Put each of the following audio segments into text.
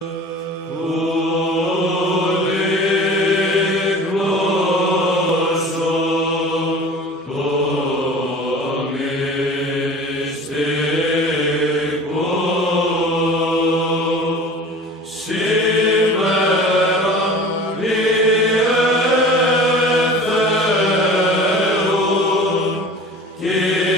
Uh...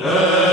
Amém.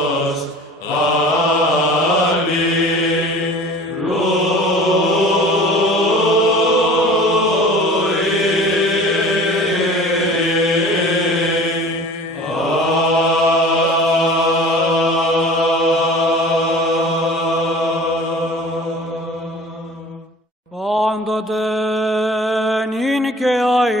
Πάντοτε νυν και αεί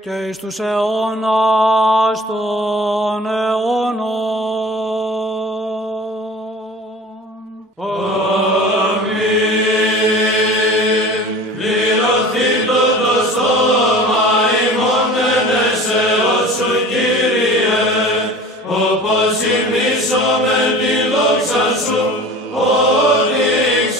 και εις τους αιώνας των